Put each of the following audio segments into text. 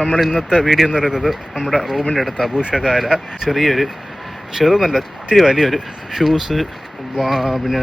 നമ്മൾ ഇന്നത്തെ വീഡിയോ എന്ന് പറയുന്നത് നമ്മുടെ റൂമിന്റെ അടുത്ത് അഭൂഷകാല ചെറിയൊരു ചെറുതല്ല ഒത്തിരി വലിയൊരു ഷൂസ് പിന്നെ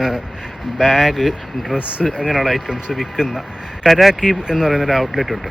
ബാഗ് ഡ്രസ്സ് അങ്ങനെയുള്ള ഐറ്റംസ് വിൽക്കുന്ന കരാക്കീബ് എന്ന് പറയുന്ന ഒരു ഔട്ട്ലെറ്റ് ഉണ്ട്.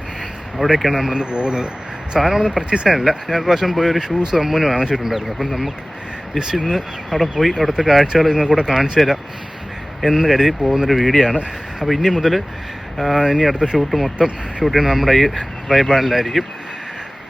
അവിടേക്കാണ് നമ്മളിന്ന് പോകുന്നത്. സാധനങ്ങളൊന്നും പർച്ചേസ് ചെയ്യാനല്ല. ഞാൻ പ്രാവശ്യം പോയി ഒരു ഷൂസ് അമ്മൂന് വാങ്ങിച്ചിട്ടുണ്ടായിരുന്നു. അപ്പം നമുക്ക് ജസ്റ്റ് ഇന്ന് അവിടെ പോയി അവിടുത്തെ കാഴ്ചകൾ ഇങ്ങനെ കൂടെ കാണിച്ചു തരാം. എന്ന് കരുതി പോകുന്നൊരു വീഡിയോ ആണ്. അപ്പോൾ ഇനി മുതൽ ഇനി അടുത്ത ഷൂട്ട് മൊത്തം ഷൂട്ട് ചെയ്യുന്നത് നമ്മുടെ ഈ റൈബാനിലായിരിക്കും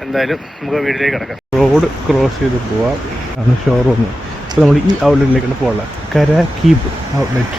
എന്തായാലും നമുക്ക് വീട്ടിലേക്ക് കിടക്കാം. റോഡ് ക്രോസ് ചെയ്ത് പോവാം. ആണ് ഷോറൂം അപ്പോൾ നമ്മൾ ഈ ഔട്ട്ലെറ്റിലേക്കാണ് പോകാനുള്ളത് കരാക്കീബ് ഔട്ട്ലെറ്റ്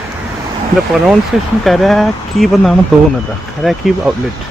ഇതിന്റെ പ്രൊനൗൺസിയേഷൻ കരാക്കീബ് എന്നാണ് തോന്നുന്നത്. കരാക്കീബ് ഔട്ട്ലെറ്റ്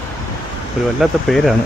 ഒരു വല്ലാത്ത പേരാണ്.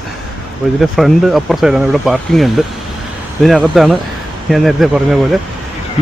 അപ്പോൾ ഇതിന്റെ ഫ്രണ്ട് അപ്പർ സൈഡാണ് ഇവിടെ പാർക്കിംഗ് ഉണ്ട്. ഇതിനകത്താണ് ഞാൻ നേരത്തെ പറഞ്ഞ പോലെ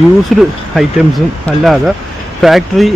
യൂസ്ഡ് ഐറ്റംസും അല്ലാതെ ഫാക്ടറി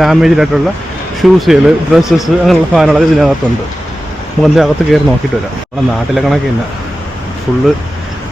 ഡാമേജ് ആയിട്ടുള്ള ഷൂസുകൾ ഡ്രസ്സസ് അങ്ങനെയുള്ള സാധനങ്ങളൊക്കെ ഇതിനകത്തുണ്ട്. നമുക്ക് അതിന്റെ അകത്ത് കയറി നോക്കിയിട്ട് വരാം. നമ്മുടെ നാട്ടിലെ കണക്ക് തന്നെ. ഫുള്ള്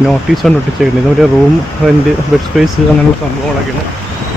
നോട്ടീസ് കൊണ്ട് ഒട്ടിച്ചേക്കുന്നത്. ഇതൊരു റൂം റെന്റ് ബെഡ് സ്പേസ് അങ്ങനെയുള്ള സംഭവങ്ങളൊക്കെയാണ്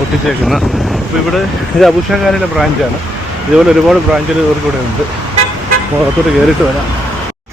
ഒട്ടിച്ചേക്കുന്നത്. അപ്പോൾ ഇവിടെ ഇത് അബുഷാകാരിയുടെ ബ്രാഞ്ചാണ് ഇതുപോലെ ഒരുപാട് ബ്രാഞ്ചുകൾ ഇവർക്കിവിടെ ഉണ്ട്. അപ്പോൾ അകത്തോട്ട് കയറിയിട്ട് വരാം.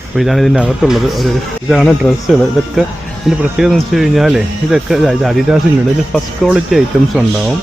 അപ്പോൾ ഇതാണ് ഇതിന്റെ അകത്തുള്ളത്. ഒരു ഇതാണ് ഡ്രസ്സുകൾ ഇതൊക്കെ ഇതിന്റെ പ്രത്യേകത എന്ന് വെച്ച് കഴിഞ്ഞാൽ ഇതൊക്കെ ഇത് അഡിഡാസിന്റെ ഇതിന് ഫസ്റ്റ് ക്വാളിറ്റി ഐറ്റംസ് ഉണ്ടാവും.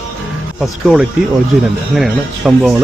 First quality original. അങ്ങനെയാണ് സംഭവങ്ങൾ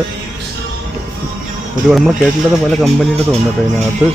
ഒരു നമ്മൾ കേട്ടില്ലാത്ത പല കമ്പനിയുടെ തോന്നിട്ട് അതിനകത്ത്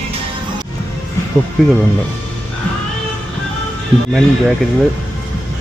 തൊപ്പികളുണ്ട്. മെൻ ജാക്കറ്റിൽ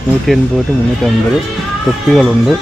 നൂറ്റി എൺപത് ടു മുന്നൂറ്റമ്പത് തൊപ്പികളുണ്ട്.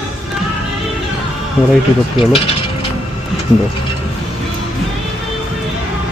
വെറൈറ്റി തൊപ്പികൾ ഉണ്ട്.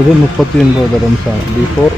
ഇത് മുപ്പത്തി ഒൻപത് ദറംസാണ് ബിഫോർ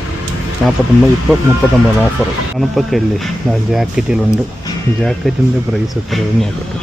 നാൽപ്പത്തൊമ്പത് ഇപ്പോൾ മുപ്പത്തൊമ്പത് ഓഫർ തണുപ്പൊക്കെ അല്ലേ? ജാക്കറ്റിലുണ്ട് ജാക്കറ്റിന്റെ പ്രൈസ് എത്രയെന്ന് നോക്കട്ടെ.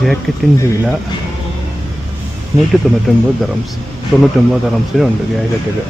ജാക്കറ്റിന്റെ വില നൂറ്റി തൊണ്ണൂറ്റൊമ്പത് ദറംസ് തൊണ്ണൂറ്റൊമ്പത് ദറംസിനുണ്ട് ജാക്കറ്റുകൾ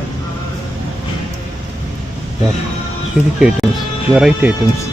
ശരിക്കും ഐറ്റംസ് വെറൈറ്റി ഐറ്റംസ്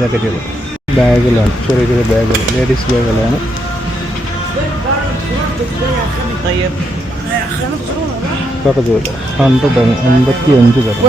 ജാക്കറ്റുകൾ ബാഗുകളാണ് ചെറിയ ചെറിയ ബാഗുകൾ. ലേഡീസ് ബാഗുകളാണ്. ഹൺഡ്രഡ് എൺപത്തി അഞ്ച് തരം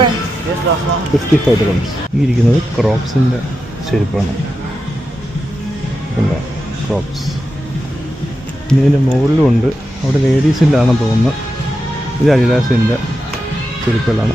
ഫിഫ്റ്റി ഫൈവ് ഗ്രംസ് ഇരിക്കുന്നത് ക്രോപ്സിന്റെ ചെരുപ്പാണ്. എന്താ? ക്രോക്സ് പിന്നെ ഇതിന്റെ മുകളിലും ഉണ്ട്. അവിടെ ലേഡീസിന്റെ ആണെന്ന് തോന്നുന്നു. ഇത് അഡിഡാസിന്റെ ചെരുപ്പുകളാണ്.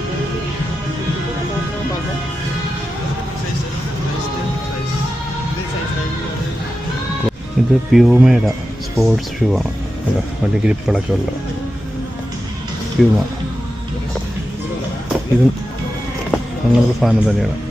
ഇത് പ്യൂമയുടെ സ്പോർട്സ് ഷൂ ആണ്. അല്ല? വലിയ ഗ്രിപ്പുകളൊക്കെ ഉള്ള പ്യൂമ ഇതും നമ്മുടെ സാധനം തന്നെയാണ്.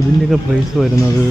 ഇതിന്റെയൊക്കെ പ്രൈസ് വരുന്നത്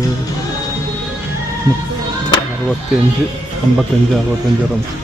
അറുപത്തിയഞ്ച് അമ്പത്തഞ്ച് അറുപത്തഞ്ച് റംസ്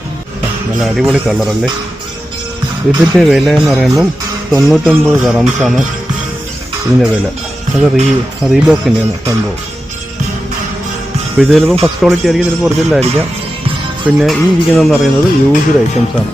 നല്ല അടിപൊളി കളറല്ലേ ഇതിന്റെ വില എന്ന് പറയുമ്പം തൊണ്ണൂറ്റൊമ്പത് റംസാണ് ഇതിന്റെ വില. അത് റീ റീബോക്കിന്റെയാണ് സംഭവം. അപ്പോൾ ഇത് ചിലപ്പം ഫസ്റ്റ് ക്വാളിറ്റി ആയിരിക്കും ചിലപ്പോൾ ഒറിജിനൽ ആയിരിക്കാം. പിന്നെ ഈ ഇരിക്കുന്നതെന്ന് പറയുന്നത് യൂസ്ഡ് ഐറ്റംസ് ആണ്.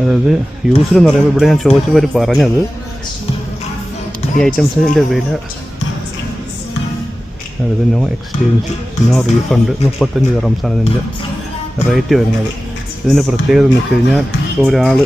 അതായത് യൂസ്ഡ് എന്ന് പറയുമ്പോൾ ഇവിടെ ഞാൻ ചോദിച്ചവർ പറഞ്ഞത് ഈ ഐറ്റംസിന്റെ വില അതായത് നോ എക്സ്ചേഞ്ച് നോ റീഫണ്ട് മുപ്പത്തഞ്ച് ആണ് ഇതിന്റെ റേറ്റ് വരുന്നത്. ഇതിന്റെ പ്രത്യേകത എന്ന് വെച്ച് കഴിഞ്ഞാൽ ഇപ്പോൾ ഒരാൾ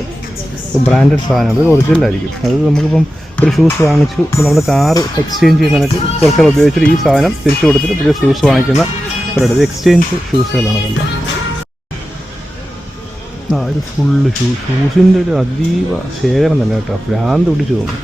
ബ്രാൻഡഡ് സാധനമാണ് ഇത് ഒറിജിനലായിരിക്കും അത് നമുക്കിപ്പം ഒരു ഷൂസ് വാങ്ങിച്ചു ഇപ്പോൾ നമ്മൾ കാറ് എക്സ്ചേഞ്ച് ചെയ്യുന്നതിനൊക്കെ കുറച്ചാൾ ഉപയോഗിച്ചിട്ട് ഈ സാധനം തിരിച്ചു കൊടുത്തിട്ട് പുതിയ ഷൂസ് വാങ്ങിക്കുന്ന ഒരിടത്ത് എക്സ്ചേഞ്ച് ഷൂസുകളാണ് അതെല്ലാം. ആ ഇത് ഫുള്ള് ഷൂ ഷൂസിന്റെ ഒരു അതീവ ശേഖരം തന്നെ കേട്ടോ. ഭ്രാന്ത് പിടിച്ചു തോന്നും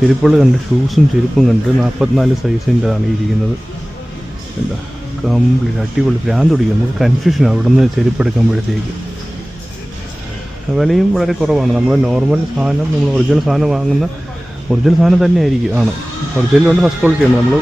ചെരുപ്പുകൾ കണ്ട് ഷൂസും ചെരുപ്പും കണ്ട് നാൽപ്പത്തിനാല് സൈസിന്റെതാണ് ഇരിക്കുന്നത്. എന്താ കംപ്ലീറ്റ് അടിപൊളി ഭ്രാന്ത് പിടിക്കും നമുക്ക് കൺഫ്യൂഷൻ അവിടെ നിന്ന് ചെരുപ്പ് എടുക്കുമ്പോഴത്തേക്ക്. വിലയും വളരെ കുറവാണ്. നമ്മൾ നോർമൽ സാധനം നമ്മൾ ഒറിജിനൽ സാധനം വാങ്ങുന്ന ഒറിജിനൽ സാധനം തന്നെ ആയിരിക്കും ആണ് ഒറിജിനലുണ്ട് ഫസ്റ്റ് ക്വാളിറ്റി ആണ് നമ്മൾ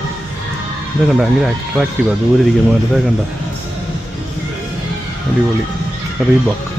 ഇത് കണ്ട ഭയങ്കര അട്രാക്റ്റീവാണ് ദൂരെ ഇരിക്കുന്ന പോലെ കണ്ട. അടിപൊളി. റീബോക്ക്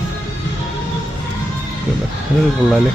ഇതൊക്കെ കൊള്ളാം അല്ലേ?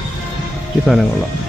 ഈ സാധനം കൊള്ളാം.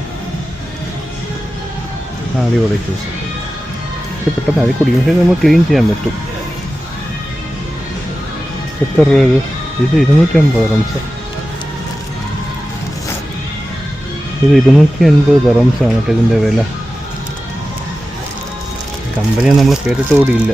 അടിപൊളി ജ്യൂസ് പക്ഷെ പെട്ടെന്ന് അത് കുടിക്കും പക്ഷേ നമ്മൾ ക്ലീൻ ചെയ്യാൻ പറ്റും. എത്ര രൂപ ഇത്? ഇത് ഇരുന്നൂറ്റമ്പത് റംസ് ഇത് ഇരുന്നൂറ്റി അൻപത് ദറംസാണ് കേട്ടോ ഇതിന്റെ വില. കമ്പനിയെ നമ്മൾ കേട്ടിട്ടുകൂടിയില്ല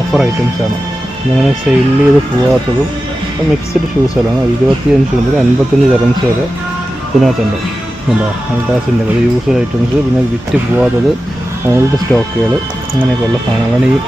ഓഫർ ഐറ്റംസ് ആണ്. ഇങ്ങനെ സെയിൽ ചെയ്ത് പോകാത്തതും മിക്സ്ഡ് ഷൂസുകളാണ് ഇരുപത്തിയഞ്ച് മുതൽ അൻപത്തഞ്ച് ദറംസ് വരെ ഇതിനകത്തുണ്ട്. എന്താ അൽട്ടാസിന്റെ അത് യൂസ്ഫുൾ ഐറ്റംസ് പിന്നെ വിറ്റ് പോകാത്തത് ഓൾഡ് സ്റ്റോക്കുകൾ അങ്ങനെയൊക്കെയുള്ള സാധനങ്ങളാണ് ഈ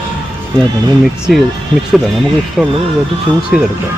ഇതായിട്ടുണ്ട് ഇത് മിക്സ് ചെയ്ത് മിക്സ്ഡാണ് നമുക്ക് ഇഷ്ടമുള്ളത് ഇത് ചൂസ് ചെയ്തെടുക്കാം.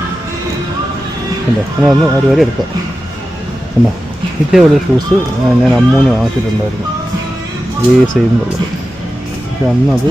എന്താ അങ്ങനെ ഒന്ന് ഒരു വരെ എടുക്കാം. എന്താ ഇതേപോലെ ഷൂസ് ഞാൻ അമ്മൂന് വാങ്ങിച്ചിട്ടുണ്ടായിരുന്നു. ഇതേ സെയിം ഉള്ളത് പക്ഷെ അന്നത്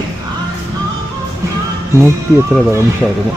നൂറ്റി എത്ര റംസായിരുന്നു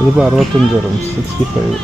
ഇതിപ്പോൾ അറുപത്തഞ്ച് റംസ് സിക്സ്റ്റി ഫൈവ്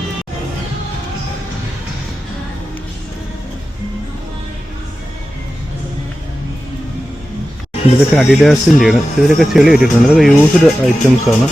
ഇതൊക്കെ അഡിഡാസിന്റെയാണ്. ഇതിലൊക്കെ ചെളി ഇട്ടിട്ടുണ്ട് ഇതൊക്കെ യൂസ്ഡ് ഐറ്റംസ് ആണ്.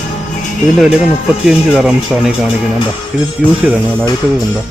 ഇതിന്റെ വിലയൊക്കെ മുപ്പത്തിയഞ്ച് ആണ് ഈ കാണിക്കുന്നത് കണ്ടോ? ഇത് യൂസ് ചെയ്താണ് കണ്ടോ? അഴുക്കത് കണ്ടോ?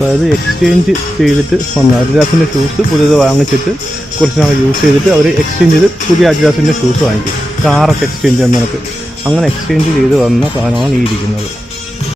അതായത് എക്സ്ചേഞ്ച് ചെയ്തിട്ട് വന്ന അഡിഡാസിന്റെ ഷൂസ് പുതിയത് വാങ്ങിച്ചിട്ട് കുറച്ച് നാൾ യൂസ് ചെയ്തിട്ട് അവർ എക്സ്ചേഞ്ച് ചെയ്ത് പുതിയ അഡിഡാസിന്റെ ഷൂസ് വാങ്ങിക്കും. കാറൊക്കെ എക്സ്ചേഞ്ച് ചെയ്യുന്ന നിനക്ക് അങ്ങനെ എക്സ്ചേഞ്ച് ചെയ്ത് വന്ന സാധനമാണ് ഈ ഇരിക്കുന്നത്.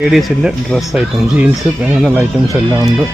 ലേഡീസിന്റെ ഡ്രസ്സ് ഐറ്റം ജീൻസ് അങ്ങനെയുള്ള ഐറ്റംസ് എല്ലാം ഉണ്ട്.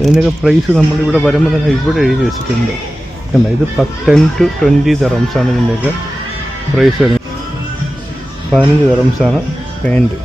ഇതിന്റെയൊക്കെ പ്രൈസ് നമ്മളിവിടെ വരുമ്പോൾ തന്നെ ഇവിടെ എഴുതി വെച്ചിട്ടുണ്ട്. കണ്ട ഇത് ടെൻ ടു ട്വന്റി ആണ് ഇതിന്റെയൊക്കെ പ്രൈസ് വരുന്നത്. പതിനഞ്ച് ആണ് പാന്റ്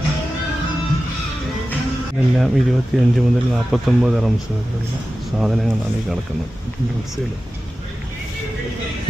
ഇതെല്ലാം ഇരുപത്തി അഞ്ച് മുതൽ നാൽപ്പത്തൊമ്പത് തെറംസ് വരെയുള്ള സാധനങ്ങളാണ് ഈ കിടക്കുന്നത്. ഡ്രസ്സുകൾ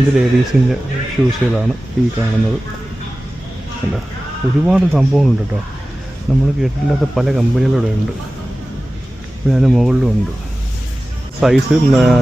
ഇത് ലേഡീസിന്റെ ഷൂസുകളാണ് ഈ കാണുന്നത്. അല്ല ഒരുപാട് സംഭവങ്ങളുണ്ട് കേട്ടോ. നമ്മൾ കേട്ടിട്ടില്ലാത്ത പല കമ്പനികളിവിടെ ഉണ്ട്. പിന്നെ അതിന് മുകളിലും ഉണ്ട്. സൈസ്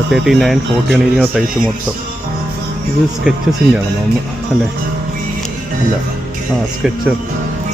തേർട്ടി നയൻ ഫോർട്ടിയാണ് ഇരിക്കുന്ന സൈസ് മൊത്തം. ഇത് സ്കെച്ചസിന്റെ ആണ് നമ്മൾ അല്ലേ? അല്ല ആ സ്കെച്ചർ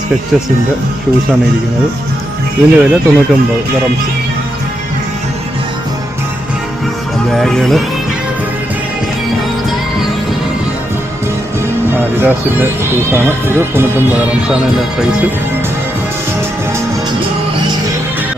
സ്കെച്ചസിന്റെ ഷൂസാണ് ഇരിക്കുന്നത്. ഇതിന്റെ വില തൊണ്ണൂറ്റൊമ്പത് റംസ് ബാഗുകൾ അഡിഡാസിന്റെ ഷൂസാണ് ഇത് തൊണ്ണൂറ്റൊമ്പത് റംസാണ് എന്റെ പ്രൈസ്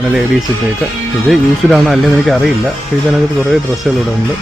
ആണ് ഇട്ടേക്ക് ഇത് യൂസ്ഡാണോ അല്ലെങ്കിൽ എനിക്ക് അറിയില്ല പക്ഷേ ഇതിനകത്ത് കുറേ ഡ്രസ്സുകൾ ഇവിടെ ഉണ്ട്.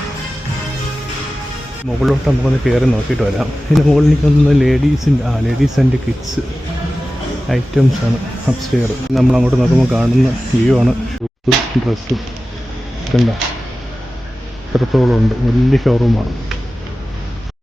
മുകളിലോട്ട് നമുക്കൊന്ന് കയറി നോക്കിയിട്ട് വരാം. ഇതിന് മുകളിൽ വന്നത് ലേഡീസിന്റെ ആ ലേഡീസ് ആൻഡ് കിഡ്സ് ഐറ്റംസ് ആണ് അപ്സ്റ്റെയർ. നമ്മൾ അങ്ങോട്ട് നോക്കുമ്പോൾ കാണുന്ന വ്യൂ ആണ്. ഷൂസും ഡ്രസ്സും കണ്ട എത്രത്തോളം ഉണ്ട്. വലിയ ഷോറൂമാണ്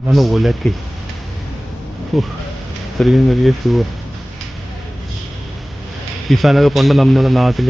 അതാണ് ഒലക്കെ ഇത്രയും വലിയ ഷൂ ഈ സാധനമൊക്കെ പണ്ട് നമ്മുടെ നാട്ടിൽ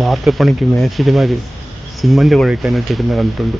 വാർക്കപ്പണിക്ക് മേശരിമാർ സിമന്റ് കുഴയ്ക്കാനായിട്ട് ഇരുന്ന് കണ്ടിട്ടുണ്ട്.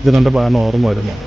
ഇത് കണ്ടപ്പോൾ ആണ് ഓർമ്മ വരുന്നത്.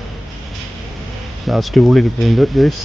ആ സ്റ്റൂൾ ഇരിപ്പുണ്ട്. ജേഴ്സ്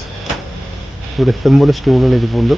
ഇവിടെ ഇഷ്ടംപോലെ സ്റ്റൂളുകൾ ഇരിപ്പുണ്ട്.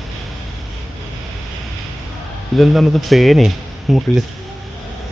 ഇതെന്താണ്? ഇത് പേനേ മുട്ടിൽ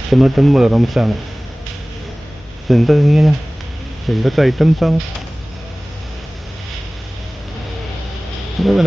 തൊണ്ണൂറ്റൊമ്പത് റംസാണ് എന്താ ഇങ്ങനെ? എന്തൊക്കെ ഐറ്റംസാണ്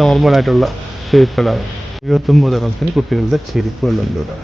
നോർമലായിട്ടുള്ള ഷേപ്പുകളാണ് എഴുപത്തൊമ്പത് റംസിന് കുട്ടികളുടെ ചെരുപ്പുകളുണ്ട് ഇവിടെ.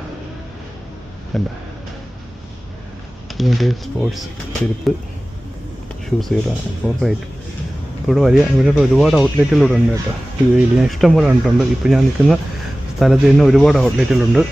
കണ്ട? സ്പോർട്സ് ചെരുപ്പ് ഷൂസ് ഫോർ റൈറ്റ് ഇപ്പോൾ ഇവിടെ വലിയ ഇവിടെ ഒരുപാട് ഔട്ട്ലെറ്റുകൾ ഇവിടെ ഉണ്ട് കേട്ടോ. ഇതിൽ ഞാൻ ഇഷ്ടം പോലെ കണ്ടിട്ടുണ്ട്. ഇപ്പോൾ ഞാൻ നിൽക്കുന്ന സ്ഥലത്ത് തന്നെ ഒരുപാട് ഔട്ട്ലെറ്റുകളുണ്ട്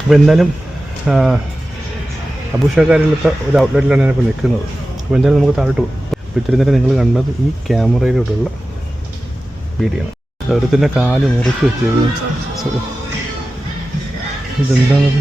അപ്പോൾ എന്തായാലും അഭിഷേകാരിലത്തെ ഒരു ഔട്ട്ലെറ്റിലാണ് ഞാനിപ്പോൾ നിൽക്കുന്നത്. അപ്പോൾ എന്തായാലും നമുക്ക് താഴോട്ട് പോകും. അപ്പോൾ ഇത്രയും നേരം നിങ്ങൾ കണ്ടത് ഈ ക്യാമറയിലൂടെയുള്ള വീഡിയോ ആണ്. ഓരോരുത്തരുടെ കാൽ മുറിച്ച് വെച്ചേക്കും. ഇതെന്താണത്?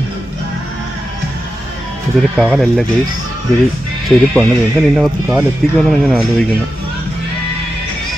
ഇതൊരു കാലല്ല ഗേസ്. ഇതൊരു ചെരുപ്പാണ്. എങ്ങനെ ഇതിന്റെ അകത്ത് കാലെത്തിക്കുമെന്നാണ് ഞാൻ ആലോചിക്കുന്നത്.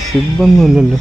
സിബൊന്നുമില്ലല്ലോ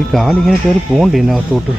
ഈ കാലിങ്ങനെ കയറി പോകണ്ടേ ഇതിനകത്തോട്ട്?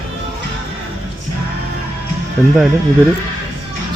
എന്തായാലും ഇതൊരു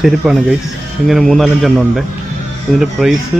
ചെരുപ്പാണ് ഗൈസ്. ഇങ്ങനെ മൂന്നാലഞ്ചെണ്ണം ഉണ്ട്. ഇതിന്റെ പ്രൈസ്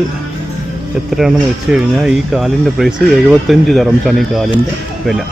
എത്രയാണെന്ന് വെച്ച് കഴിഞ്ഞാൽ ഈ കാലിന്റെ പ്രൈസ് എഴുപത്തഞ്ച് തറംസാണ് ഈ കാലിന്റെ വില.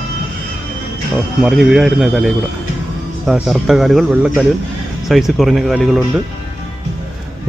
ഓ മറിഞ്ഞ് വീഴായിരുന്ന തലയിൽ കൂടെ. കറുത്ത കാലുകൾ വെള്ളക്കാലുകൾ സൈസ് കുറഞ്ഞ കാലുകളുണ്ട്.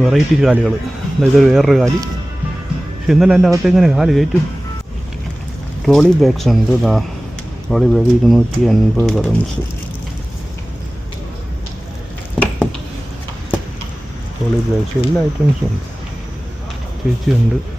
വെറൈറ്റി കാലുകൾ. ഇതൊരു വേറൊരു കാലി. പക്ഷെ എന്നാലും എന്റെ അകത്ത് എങ്ങനെ കാൽ കയറ്റും? ട്രോളി ബാഗ്സ് ഉണ്ട്. ഇതാ ട്രോളി ബാഗ് ഇരുന്നൂറ്റി അൻപത് തറംസ് ട്രോളി ബാഗ്സ് എല്ലാ ഐറ്റംസും ഉണ്ട്. ചേച്ചിയുണ്ട്.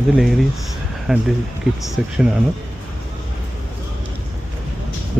ഇത് ലേഡീസ് ആൻഡ് കിഡ്സ് സെക്ഷനാണ്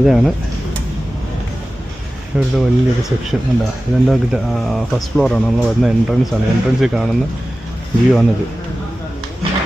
ഇതാണ് ഇവരുടെ വലിയൊരു സെക്ഷൻ ഉണ്ടാ ഇതെന്താ ഫസ്റ്റ് ഫ്ലോറാണ് നമ്മൾ വരുന്ന എൻട്രൻസ് ആണ്. എൻട്രൻസിൽ കാണുന്ന വ്യൂ ആണിത്.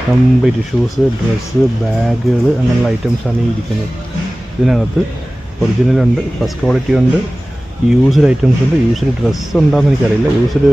കംപ്ലീറ്റ് ഷൂസ് ഡ്രസ്സ് ബാഗുകൾ അങ്ങനെയുള്ള ഐറ്റംസാണ് ഈ ഇരിക്കുന്നത്. ഇതിനകത്ത് ഒറിജിനലുണ്ട് ഫസ്റ്റ് ക്വാളിറ്റി ഉണ്ട് യൂസ്ഡ് ഐറ്റംസ് ഉണ്ട് യൂസ്ഡ് ഡ്രസ്സ് ഉണ്ടോയെന്ന് എനിക്കറിയില്ല. യൂസ്ഡ്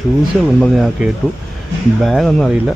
ഷൂസുകൾ ഉണ്ടെന്ന് ഞാൻ കേട്ടു. ബാഗൊന്നും അറിയില്ല.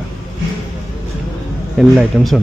എല്ലാ ഐറ്റംസും ഉണ്ട്.